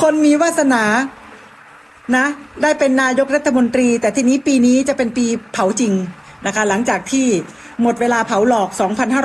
คนมีวาสนานะ ได้เป็นนายกรัฐมนตรี แต่ทีนี้ปีนี้จะเป็นปีเผาจริงนะคะ หลังจากที่ หมดเวลาเผาหลอก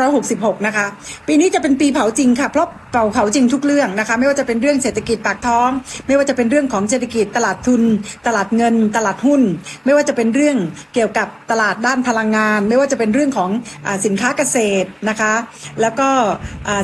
2566 นะคะ ปีนี้จะเป็นปีเผาจริงค่ะ เพราะเผาเผาจริงทุกเรื่องนะคะ ไม่ว่าจะเป็นเรื่องเศรษฐกิจปากท้อง ไม่ว่าจะเป็นเรื่องของเศรษฐกิจตลาดทุน ตลาดเงิน ตลาดหุ้น ไม่ว่าจะเป็นเรื่องเกี่ยวกับตลาดด้านพลังงาน ไม่ว่าจะเป็นเรื่องของอสินค้าเกษตรนะคะ แล้วก็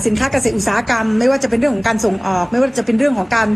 สินค้าเกษตรอุตสาหกรรม ไม่ว่าจะเป็นเรื่องของการส่งออก ไม่ว่าจะเป็นเรื่องของการ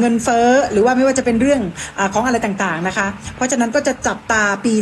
เงินเฟ้อหรือว่าไม่ว่าจะเป็นเรื่องอของอะไรต่างๆนะคะ เพราะฉะนั้นก็จะจับตาปี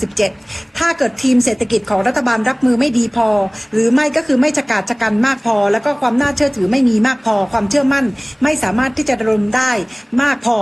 2567 ถ้าเกิดทีมเศรษฐกิจของรัฐบาลรับมือไม่ดีพอ หรือไม่ก็คือไม่ฉกาจชะกันมากพอ แล้วก็ความน่าเชื่อถือไม่มีมากพอ ความเชื่อมั่นไม่สามารถที่จะดำรงได้มากพอ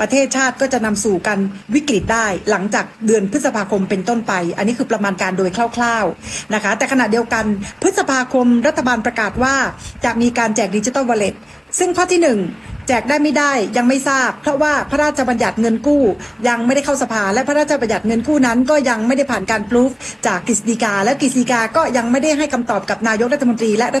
ประเทศชาติก็จะนำสู่การวิกฤตได้ หลังจากเดือนพฤษภาคมเป็นต้นไป อันนี้คือประมาณการโดยคร่าวๆนะคะ แต่ขณะเดียวกันพฤษภาคมรัฐบาลประกาศว่าจะมีการแจกดิจิ t a ลวอลเล็ตซึ่งข้อที่หนึ่ง แจกได้ไม่ได้ยังไม่ทราบ เพราะว่าพระราชบัญญัติเงินกู้ ยังไม่ได้เข้าสภา และพระราชบัญญัติเงินกู้นั้น ก็ยังไม่ได้ผ่านการปลูฟจากกฤษฎีกา และกฤษฎีกาก็ยังไม่ได้ให้คำตอบกับนายกรัฐมนตรี และรั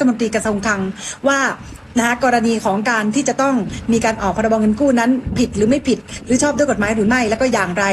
ฐมนตรีกระทรวงคลังว่า นะคะกรณีของการที่จะต้องมีการออกพรบเงินกู้นั้น ผิดหรือไม่ผิด หรือชอบด้วยกฎหมายหรือไม่แล้วก็อย่างไร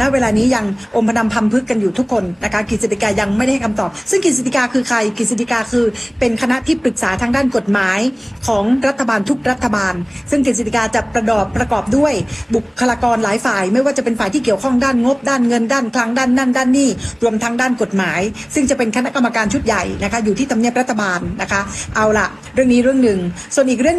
ณเวลานี้ยังอมพนำพำพึกกันอยู่ทุกคนนะคะกฤษฎีกายังไม่ได้ให้คำตอบ ซึ่งกฤษฎีกาคือใครกฤษฎีกาคือ เป็นคณะที่ปรึกษาทางด้านกฎหมายของรัฐบาลทุกรัฐบาล ซึ่งกฤษฎีกาจะประกอบประกอบด้วยบุคลากรหลายฝ่าย ไม่ว่าจะเป็นฝ่ายที่เกี่ยวข้องด้านงบ ด้านเงินด้านคลังด้านนั่นด้านนี่รวมทั้งด้านกฎหมาย ซึ่งจะเป็นคณะกรรมการชุดใหญ่นะคะอยู่ที่ทำเนียบรัฐบาลนะคะ เอาละเรื่องนี้เรื่องหนึ่งส่วนอีกเรื่อง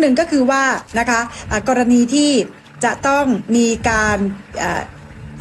หนึ่งก็คือว่านะคะกรณีที่จะต้องมีการ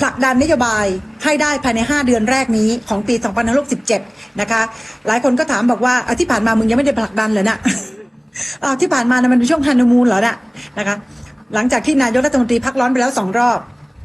ผลักดันนโยบายให้ได้ภายใน 5 เดือนแรกนี้ของปี 2567 นะคะ หลายคนก็ถามบอกว่าที่ผ่านมามึงยังไม่ได้ผลักดันเลยนะที่ผ่านมานะมันเป็นช่วงฮันนีมูนเหรอนะนะคะ หลังจากที่นายกรัฐมนตรีพักร้อนไปแล้วสองรอบ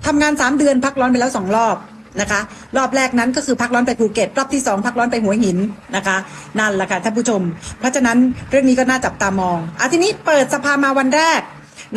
ทำงาน 3 เดือนพักร้อนไปแล้วสองรอบ นะคะ รอบแรกนั้นก็คือพักร้อนไปภูเก็ต รอบที่สองพักร้อนไปหัวหินนะคะ นั่นแหละค่ะท่านผู้ชม เพราะฉะนั้นเรื่องนี้ก็น่าจับตามองอะทีนี้เปิดสภามาวันแรก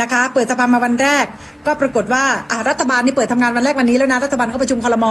นะคะ เปิดสภามาวันแรก ก็ปรากฏว่าอะรัฐบาลนี่เปิดทำงานวันแรกวันนี้แล้วนะรัฐบาลเขาประชุมคลม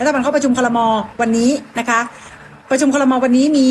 รัฐบาลเขาประชุมคลมวันนี้นะคะประชุมคลมวันนี้มี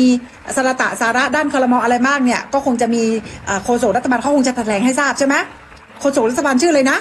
สาระตะสาระด้านคลมอะไรมากเนี่ยก็คงจะมีโฆษกรัฐบาลเขาคงจะแถลงให้ทราบใช่ไหมโฆษกรัฐบาลชื่อเลยนะ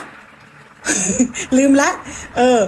ลืมละ เออ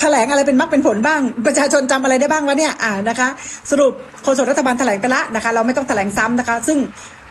แถลงอะไรเป็นมรรคเป็นผลบ้าง ประชาชนจำอะไรได้บ้างวะเนี่ยอ่านะคะ สรุปโฆษกรัฐบาลแถลงไปละนะคะ เราไม่ต้องแถลงซ้ำนะคะ ซึ่ง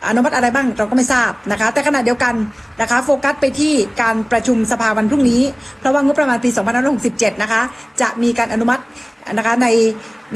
อนุมัติอะไรบ้างเราก็ไม่ทราบนะคะ แต่ขณะเดียวกันนะคะ โฟกัสไปที่การประชุมสภาวันพรุ่งนี้ เพราะว่างบประมาณปี 2567 นะคะ จะมีการอนุมัตินะคะใน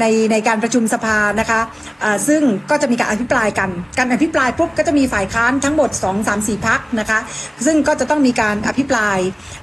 ในในการประชุมสภานะคะอ่าซึ่งก็จะมีการอภิปรายกัน การอภิปรายปุ๊บก็จะมีฝ่ายค้านทั้งหมด 2 3 4พักนะคะซึ่งก็จะต้องมีการอภิปราย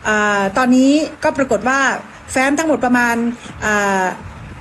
อตอนนี้ก็ปรากฏว่าแฟ้มทั้งหมดประมาณอ่า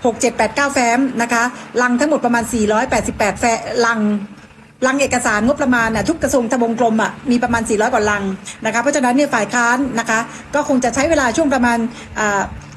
6 7 8 9แฟ้มนะคะลังทั้งหมดประมาณ 488 แฟ้ลังลังเอกสารงบประมาณน่ะทุกกระทรวงทบวงกลมอะมีประมาณ 400 กว่าลังนะคะเพราะฉะนั้นเนี่ยฝ่ายค้านนะคะ ก็คงจะใช้เวลาช่วงประมาณ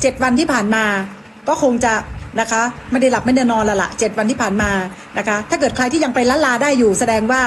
เจ็ดวันที่ผ่านมา ก็คงจะ นะคะ ไม่ได้หลับไม่ได้นอนและละเจ็ดวันที่ผ่านมานะคะ ถ้าเกิดใครที่ยังไปละลาได้อยู่แสดงว่า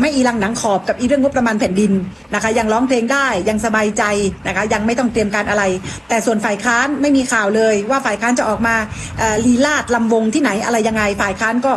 ไม่อีลังหนังขอบกับอีเรื่องงบประมาณแผ่นดินนะคะ ยังร้องเพลงได้ยังสบายใจนะคะ ยังไม่ต้องเตรียมการอะไร แต่ส่วนฝ่ายค้านไม่มีข่าวเลย ว่าฝ่ายค้านจะออกมาลีลาดลำวงที่ไหนอะไรยังไง ฝ่ายค้านก็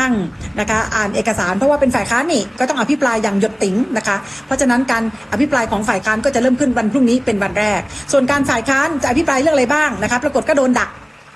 นั่งนะคะอ่านเอกสารเพราะว่าเป็นฝ่ายค้านนี่ก็ต้องอภิปรายอย่างหยดติ๋งนะคะ เพราะฉะนั้นการอภิปรายของฝ่ายค้านก็จะเริ่มขึ้นวันพรุ่งนี้เป็นวันแรก ส่วนการฝ่ายค้านจะอภิปรายเรื่องอะไรบ้างนะคะ ปรากฏก็โดนดัก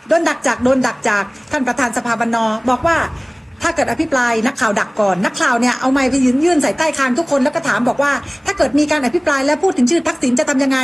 โดนดักจากโดนดักจากท่านประธานสภาบรรณบอกว่าถ้าเกิดอภิปรายนักข่าวดักก่อนนักข่าวเนี่ยเอาไม้ไปยืนยื่นใส่ใต้คางทุกคนแล้วก็ถามบอกว่า ถ้าเกิดมีการอภิปรายแล้วพูดถึงชื่อทักษิณจะทำยังไง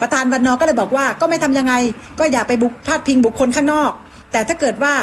ประธานบรรณก็เลยบอกว่าก็ไม่ทำยังไง ก็อย่าไปบุกพาดพิงบุคคลข้างนอก แต่ถ้าเกิดว่า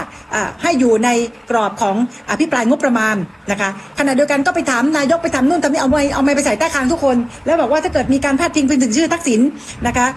ให้อยู่ในกรอบของอภิปรายงบประมาณนะคะขณะเดียวกันก็ไปถามนายกไปถามนู่นทำนี่เอาไม้เอาไม้ไปใส่ใต้คางทุกคน แล้วบอกว่าถ้าเกิดมีการพาดพิงไปถึงชื่อทักษิณนะคะ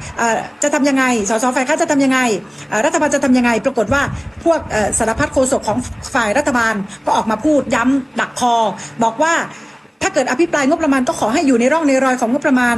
จะทำยังไงสสฝ่ายค้านจะทำยังไง รัฐบาลจะทำยังไง ปรากฏว่าพวกสารพัดโฆษกของฝ่ายรัฐบาลก็ออกมาพูดย้ำดักคอ บอกว่าถ้าเกิดอภิปรายงบประมาณก็ขอให้อยู่ในร่องในรอยของงบประมาณ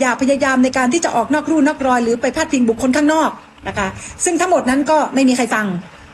อย่าพยายามในการที่จะออกนอกรูนอกรอย หรือไปพาดพิงบุคคลข้างนอก นะคะ ซึ่งทั้งหมดนั้นก็ไม่มีใครฟัง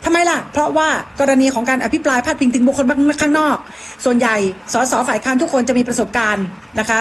ทำไมล่ะ เพราะว่ากรณีของการอภิปรายพาดพิงถึงบุคคลข้างนอก ส่วนใหญ่สสฝ่ายค้านทุกคนจะมีประสบการณ์นะคะ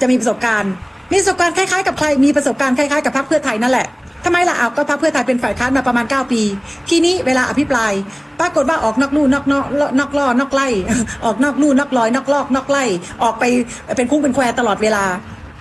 จะมีประสบการณ์ มีประสบการณ์คล้ายๆกับใคร มีประสบการณ์คล้ายๆกับพรรคเพื่อไทยนั่นแหละทำไมล่ะเอาก็พรรคเพื่อไทยเป็นฝ่ายค้านมาประมาณ 9 ปี ทีนี้เวลาอภิปราย ปรากฏว่าออกนอกลู่นอกนอกนอกล่อนอกไล่ ออกนอกลู่นอกลอยนอกลอกนอกไล่ ออกไปเป็นคุ้งเป็นแควตลอดเวลา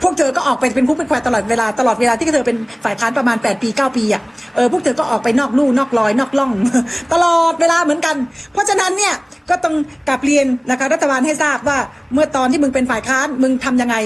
พวกเธอก็ออกไปเป็นคุกเป็นแควตลอดเวลาตลอดเวลาที่เธอเป็นฝ่ายค้านประมาณ 8 ปี 9 ปีอะเออพวกเธอก็ออกไปนอกลู่นอกลอยนอกล่อง ตลอดเวลาเหมือนกัน เพราะฉะนั้นเนี่ยก็ต้องกลับเรียนนะคะรัฐบาลให้ทราบว่าเมื่อตอนที่มึงเป็นฝ่ายค้านมึงทำยังไง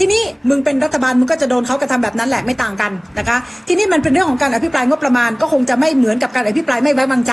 ทีนี้มึงเป็นรัฐบาลมึงก็จะโดนเขากระทำแบบนั้นแหละไม่ต่างกันนะคะ ทีนี้มันเป็นเรื่องของการอภิปรายงบประมาณก็คงจะไม่เหมือนกับการอภิปรายไม่ไว้วางใจ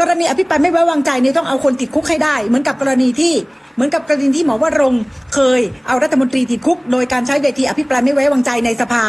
กรณีอภิปรายไม่ไว้วางใจนี่ต้องเอาคนติดคุกให้ได้ เหมือนกับกรณีที่ เหมือนกับกรณีที่หมอวรงเคยเอารัฐมนตรีติดคุก โดยการใช้เวทีอภิปรายไม่ไว้วางใจในสภา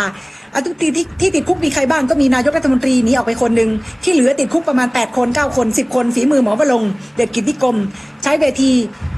อาทุกทีที่ที่ติดคุกมีใครบ้างก็มีนายกรัฐมนตรีหนีออกไปคนหนึ่งที่เหลือติดคุกประมาณ 8 คน 9 คน 10 คนฝีมือหมอวรงเด็ดกิจนิกรม ใช้เวที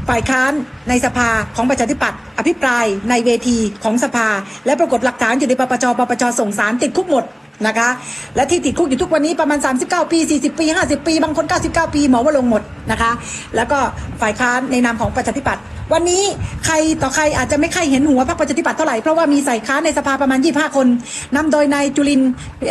ฝ่ายค้านในสภาของประชาธิปัตย์อภิปรายในเวทีของสภา และปรากฏหลักฐานอยู่ในปปชปปชส่งสารติดคุกหมด นะคะ และที่ติดคุกอยู่ทุกวันนี้ประมาณ 39 ปี 40 ปี 50 ปี บางคน 99 ปีหมอว่าลงหมดนะคะ แล้วก็ฝ่ายค้านในนามของประชาธิปัตย์วันนี้ใครต่อใครอาจจะไม่ค่อยเห็นหัวพรรคประชาธิปัตย์เท่าไหร่ เพราะว่ามีใส่ค้านในสภาประมาณ 25 คนนำโดยนายจุลิน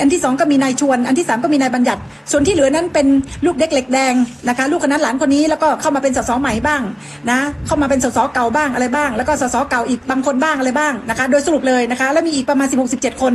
อันที่สองก็มีนายชวน อันที่สามก็มีนายบัญญัติ ส่วนที่เหลือนั้นเป็นลูกเด็กเหล็กแดงนะคะ ลูกคนนั้นหลานคนนี้แล้วก็เข้ามาเป็นสสใหม่บ้างนะ เข้ามาเป็นสสเก่าบ้างอะไรบ้าง แล้วก็สสเก่าอีกบางคนบ้างอะไรบ้างนะคะ โดยสรุปเลยนะคะ แล้วมีอีกประมาณ 16-17 คน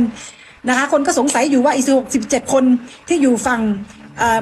นะคะ คนก็สงสัยอยู่ว่าอีก16-17คนที่อยู่ฝั่ง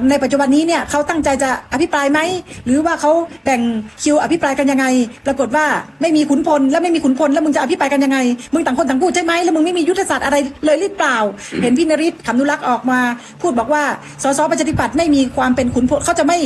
ในปัจจุบันนี้เนี่ยเขาตั้งใจจะอภิปรายไหมหรือว่าเขาแบ่งคิวอภิปรายกันยังไง ปรากฏว่าไม่มีขุนพลและไม่มีขุนพลแล้วมึงจะอภิปรายกันยังไงมึงต่างคนต่างพูดใช่ไหมแล้วมึงไม่มียุทธศาสตร์อะไรเลยหรือเปล่า เห็นพี่นริศขำนุรักษ์ออกมา พูดบอกว่าสสประชาธิปัตย์ไม่มีความเป็นขุนพลเขาจะไม่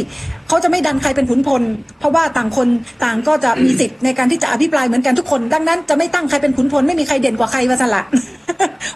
เขาจะไม่ดันใครเป็นขุนพล เพราะว่าต่างคนต่างก็จะมีสิทธิ์ในการที่จะอภิปรายเหมือนกันทุกคน ดังนั้นจะไม่ตั้งใครเป็นขุนพลไม่มีใครเด่นกว่าใครว่าสละ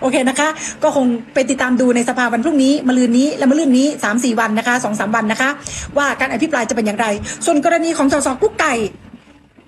โอเคนะคะ ก็คงไปติดตามดูในสภาวันพรุ่งนี้มะรืนนี้และมะรืนนี้3าสี่วันนะคะสองสามวันนะคะ ว่าการอภิปรายจะเป็นอย่างไร ส่วนกรณีของสสกุ๊กไก่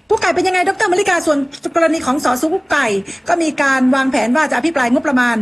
กุ๊กไก่เป็นยังไงดรมริกาส่วนกรณีของสอสุกุ๊กไก่ ก็มีการวางแผนว่าจะอภิปรายงบประมาณ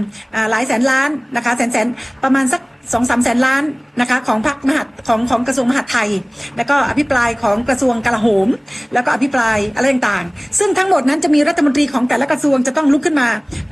หลายแสนล้านนะคะแสนแสนประมาณสักสองสามแสนล้าน นะคะของพรรคมหาของของกระทรวงมหาดไทย แล้วก็อภิปรายของกระทรวงกลาโหม แล้วก็อภิปรายอะไรต่างๆ ซึ่งทั้งหมดนั้นจะมีรัฐมนตรีของแต่ละกระทรวงจะต้องลุกขึ้นมา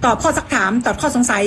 ตอบข้อสักถามตอบข้อสงสัย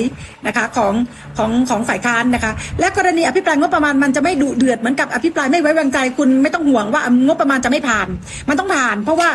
นะคะของของของฝ่ายค้านนะคะและกรณีอภิปรายงบประมาณมันจะไม่ดุเดือดเหมือนกับอภิปรายไม่ไว้วางใจคุณไม่ต้องห่วงว่างบประมาณจะไม่ผ่าน มันต้องผ่าน เพราะว่า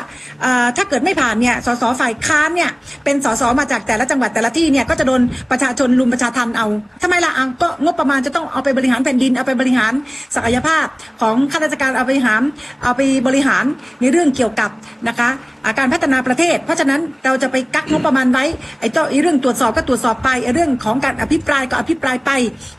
ถ้าเกิดไม่ผ่านเนี่ยสสฝ่ายค้านเนี่ยเป็นสสมาจากแต่ละจังหวัดแต่ละที่เนี่ยก็จะโดนประชาชนลุมประชาทันเอาทำไมล่ะเอาก็งบประมาณจะต้องเอาไปบริหารแผ่นดินเอาไปบริหารศักยภาพของข้าราชการเอาไปบริหารเอาไปบริหารในเรื่องเกี่ยวกับนะคะาการพัฒนาประเทศ เพราะฉะนั้นเราจะไปกักงบประมาณไว้ไอ้เจ้าไอ้เรื่องตรวจสอบก็ตรวจสอบไปไอ้เรื่องของการอภิปรายก็อภิปรายไป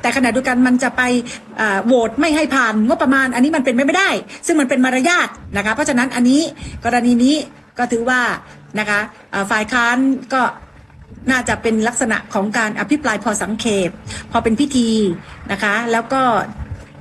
แต่ขณะเดียวกันมันจะไปโหวตไม่ให้ผ่านงบประมาณ อันนี้มันเป็นไม่ได้ ซึ่งมันเป็นมารยาทนะคะเพราะฉะนั้นอันนี้กรณีนี้ก็ถือว่านะคะฝ่ายค้านก็ น่าจะเป็นลักษณะของการอภิปรายพอสังเขปพอเป็นพิธีนะคะ แล้วก็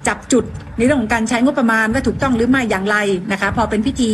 จับจุดในเรื่องของการใช้งบประมาณว่าถูกต้องหรือไม่อย่างไรนะคะ พอเป็นพิธี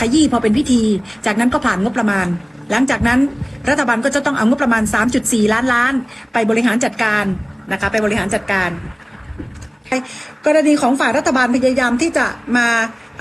ขยี้พอเป็นพิธี จากนั้นก็ผ่านงบประมาณ หลังจากนั้นรัฐบาลก็จะต้องเอางบประมาณ 3.4 ล้านล้าน ไปบริหารจัดการนะคะไปบริหารจัดการ กรณีของฝ่ายรัฐบาลพยายามที่จะมา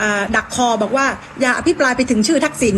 อ่าดักคอบอกว่าอย่าอภิปรายไปถึงชื่อทักษิณ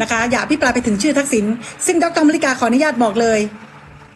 นะคะ อย่าอภิปรายไปถึงชื่อทักษิณซึ่งดรมริกาขออนุญาตบอกเลย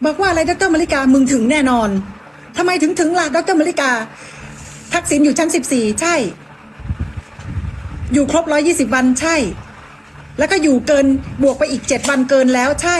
บอกว่าอะไรดรมริกามึงถึงแน่นอนทำไมถึงถึงล่ะดรมริกา ทักษิณอยู่ชั้น 14 ใช่ อยู่ครบ 120 วันใช่ แล้วก็อยู่เกินบวกไปอีก 7 วันเกินแล้วใช่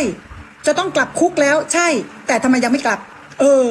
จะต้องกลับคุกแล้วใช่ แต่ทำไมยังไม่กลับ เออ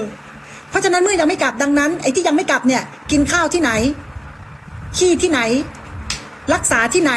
เพราะฉะนั้นเมื่อยังไม่กลับดังนั้นไอ้ที่ยังไม่กลับเนี่ย กินข้าวที่ไหน ขี้ที่ไหน รักษาที่ไหน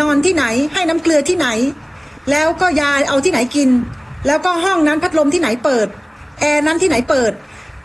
นอนที่ไหนให้น้ำเกลือที่ไหน แล้วก็ยาเอาที่ไหนกิน แล้วก็ห้องนั้นพัดลมที่ไหนเปิดแอร์นั้นที่ไหนเปิด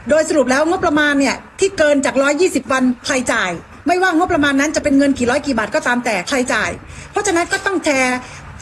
โดยสรุปแล้วงบประมาณเนี่ยที่เกินจาก 120 วันใครจ่าย ไม่ว่างบประมาณนั้นจะเป็นเงินกี่ร้อยกี่บาทก็ตามแต่ใครจ่าย เพราะฉะนั้นก็ต้องแชร์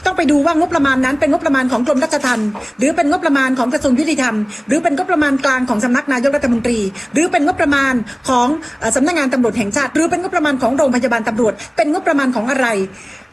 ต้องไปดูว่างบประมาณนั้นเป็นงบประมาณของกรมราชทัณฑ์หรือเป็นงบประมาณของกระทรวงยุติธรรม หรือเป็นงบประมาณกลางของสำนักนายกรัฐมนตรี หรือเป็นงบประมาณของสำนักงานตำรวจแห่งชาติ หรือเป็นงบประมาณของโรงพยาบาลตำรวจ เป็นงบประมาณของอะไร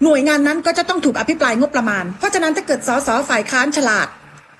หน่วยงานนั้นก็จะต้องถูกอภิปรายงบประมาณ เพราะฉะนั้นถ้าเกิดสสฝ่ายค้านฉลาด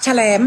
ฉลม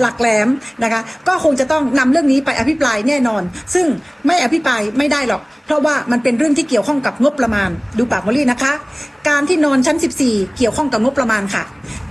หลักแหลมนะคะ ก็คงจะต้องนำเรื่องนี้ไปอภิปรายแน่นอน ซึ่งไม่อภิปรายไม่ได้หรอก เพราะว่ามันเป็นเรื่องที่เกี่ยวข้องกับงบประมาณ ดูปากมอลี่นะคะ การที่นอนชั้น 14 เกี่ยวข้องกับงบประมาณค่ะ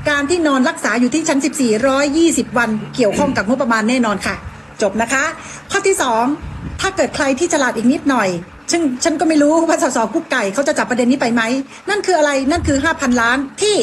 การที่นอนรักษาอยู่ที่ชั้น 14 120 วัน เกี่ยวข้องกับงบประมาณแน่นอนค่ะ จบนะคะ ข้อที่ 2 ถ้าเกิดใครที่ฉลาดอีกนิดหน่อยซึ่งฉันก็ไม่รู้ว่าสสกุ๊กไก่เขาจะจับประเด็นนี้ไปไหม นั่นคืออะไรนั่นคือ 5,000 ล้านที่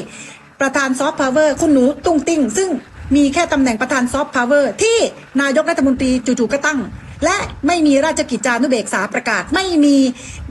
ประธานซอฟต์พาวเวอร์คุณหนูตุ้งติ้ง ซึ่งมีแค่ตำแหน่งประธานซอฟต์พาวเวอร์ที่นายกรัฐมนตรีจู่ๆก็ตั้ง และไม่มีราชกิจจานุเบกษาประกาศไม่มี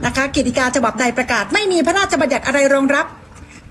นะคะกิจการฉบับใดประกาศ ไม่มีพระราชบัญญัติอะไรรองรับ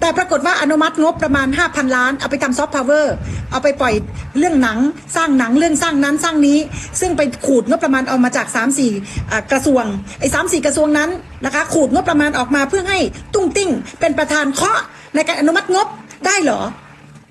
แต่ปรากฏว่าอนุมัติงบประมาณ 5,000 ล้าน เอาไปทำซอฟต์พาวเวอร์เอาไปปล่อยเรื่องหนังสร้างหนังเรื่องสร้างนั้นสร้างนี้ ซึ่งไปขูดงบประมาณออกมาจาก 3 4อ่กระทรวงไอ้สามสี่กระทรวงนั้นนะคะขูดงบประมาณออกมาเพื่อให้ตุ้งติ้ง เป็นประธานเคาะในการอนุมัติงบ ได้เหรอ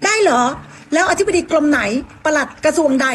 ได้เหรอ แล้วอธิบดีกรมไหนปลัดกระทรวงใด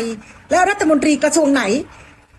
แล้วรัฐมนตรีกระทรวงไหน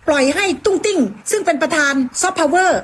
ปล่อยให้ตุ้งติ้ง ซึ่งเป็นประธานซอฟต์พาวเวอร์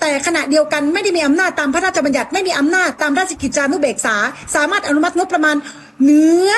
แต่ขณะเดียวกันไม่ได้มีอำนาจตามพระราชบัญญัติไม่มีอำนาจตามราชกิจจานุเบกษา สามารถอนุมัติงบประมาณเหนือ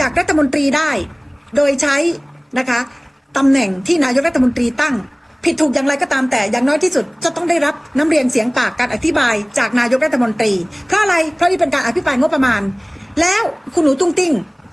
จากรัฐมนตรีได้ โดยใช้นะคะตำแหน่งที่นายกรัฐมนตรีตั้ง ผิดถูกอย่างไรก็ตามแต่อย่างน้อยที่สุดจะต้องได้รับน้ำเรียงเสียงปากการอธิบายจากนายกรัฐมนตรี เพราะอะไรเพราะนี่เป็นการอภิปรายงบประมาณ แล้วคุณหนูตุ้งติ้ง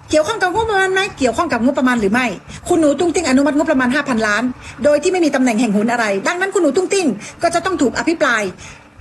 เกี่ยวข้องกับงบประมาณไหมเกี่ยวข้องกับงบประมาณหรือไม่ คุณหนูตุ้งติ้งอนุมัติงบประมาณ 5,000 ล้าน โดยที่ไม่มีตำแหน่งแห่งหุนอะไร ดังนั้นคุณหนูตุ้งติ้งก็จะต้องถูกอภิปราย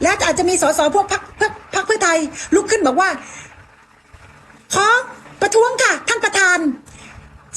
และอาจจะมีสสพวกพรรคพรรพเพื่อไทยลุกขึ้นบอกว่าขอประท้วงค่ะ ท่านประธาน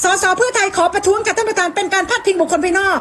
สสเพื่อไทยขอประท้วงค่ะท่านประธานเป็นการพาดพิงบุคคลภายนอก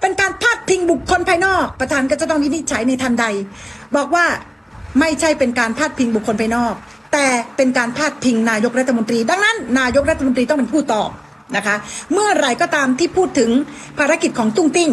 เป็นการพาดพิงบุคคลภายนอก ประธานก็จะต้องวินิจฉัยในทันใด บอกว่าไม่ใช่เป็นการพาดพิงบุคคลภายนอก แต่เป็นการพาดพิงนายกรัฐมนตรี ดังนั้น นายกรัฐมนตรีต้องเป็นผู้ตอบนะคะ เมื่อไรก็ตามที่พูดถึงภารกิจของตุ้งติ้ง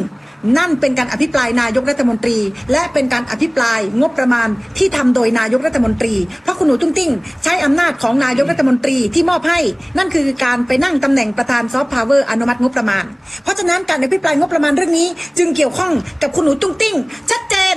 นั่นเป็นการอภิปรายนายกรัฐมนตรี และเป็นการอภิปรายงบประมาณที่ทำโดยนายกรัฐมนตรี เพราะคุณหนูตุ้งติ้ง ใช้อำนาจของนายกรัฐมนตรีที่มอบให้ นั่นคือการไปนั่งตำแหน่งประธานซอฟต์พาวเวอร์อนุมัติงบประมาณ เพราะฉะนั้นการอภิปรายงบประมาณเรื่องนี้ จึงเกี่ยวข้องกับคุณหนูตุ้งติ้ง ชัดเจน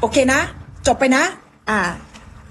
โอเคนะ จบไปนะ อ่า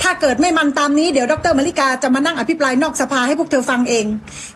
ถ้าเกิดไม่มันตามนี้เดี๋ยวดรมาริกาจะมานั่งอภิปรายนอกสภาให้พวกเธอฟังเอง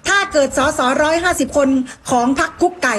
ถ้าเกิดสอสอร้อยห้าสิบคนของพรรคคุกไก่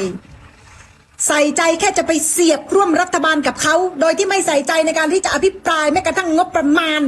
ใส่ใจแค่จะไปเสียบร่วมรัฐบาลกับเขา โดยที่ไม่ใส่ใจในการที่จะอภิปรายแม้กระทั่งงบประมาณ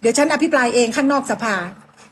เดี๋ยวฉันอภิปรายเองข้างนอกสภา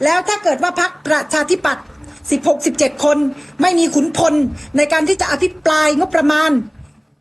แล้วถ้าเกิดว่าพรรคประชาธิปัตย์16 17 คนไม่มีขุนพลในการที่จะอภิปรายงบประมาณ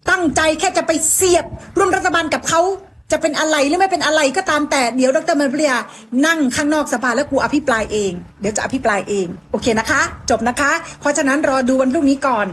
ตั้งใจแค่จะไปเสียบร่วมรัฐบาลกับเขา จะเป็นอะไรหรือไม่เป็นอะไรก็ตามแต่เดี๋ยวดรมาริยานั่งข้างนอกสภาแล้วกูอภิปรายเอง เดี๋ยวจะอภิปรายเองโอเคนะคะ จบนะคะ เพราะฉะนั้นรอดูวันพรุ่งนี้ก่อน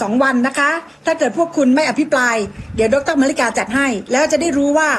สองวันนะคะ ถ้าเกิดพวกคุณไม่อภิปราย เดี๋ยวดรมาริกาจัดให้ แล้วจะได้รู้ว่า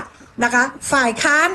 นะคะ ฝ่ายค้าน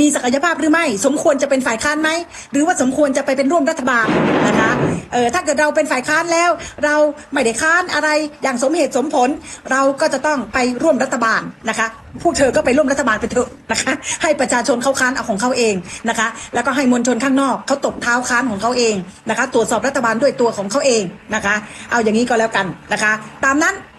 มีศักยภาพหรือไม่ สมควรจะเป็นฝ่ายค้านไหม หรือว่าสมควรจะไปเป็นร่วมรัฐบาลนะคะเออถ้าเกิดเราเป็นฝ่ายค้านแล้ว เราไม่ได้ค้านอะไรอย่างสมเหตุสมผล เราก็จะต้องไปร่วมรัฐบาลนะคะพวกเธอก็ไปร่วมรัฐบาลไปเถอะนะคะ ให้ประชาชนเขาค้านเอาของเขาเองนะคะ แล้วก็ให้มวลชนข้างนอกเขาตบเท้าค้านของเขาเองนะคะ ตรวจสอบรัฐบาลด้วยตัวของเขาเองนะคะ เอาอย่างนี้ก็แล้วกันนะคะ ตามนั้น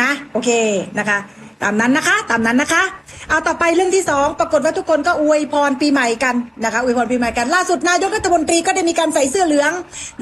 นะ โอเคนะคะ ตามนั้นนะคะ ตามนั้นนะคะ เอาต่อไปเรื่องที่สองปรากฏว่าทุกคนก็อวยพรปีใหม่กันนะคะอวยพรปีใหม่กันล่าสุดนายกรัฐมนตรีก็ได้มีการใส่เสื้อเหลือง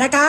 นะคะ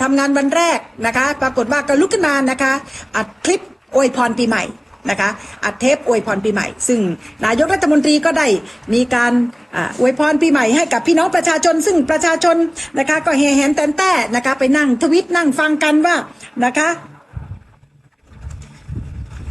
ทำงานวันแรกนะคะ ปรากฏว่าก็ลุกขึ้นมานะคะ อัดคลิปอวยพรปีใหม่นะคะอัดเทปอวยพรปีใหม่ ซึ่งนายกรัฐมนตรีก็ได้มีการอ่าอวยพรปีใหม่ให้กับพี่น้องประชาชน ซึ่งประชาชนนะคะก็แห่แหนแตนแต่นะคะไปนั่งทวิตนั่งฟังกันว่านะคะ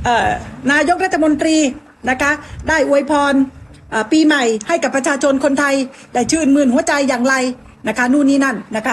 เอ่อนายกรัฐมนตรี นะคะ ได้อวยพรปีใหม่ให้กับประชาชนคนไทย ได้ชื่นมื่นหัวใจอย่างไรนะคะ นู่นนี่นั่นนะคะ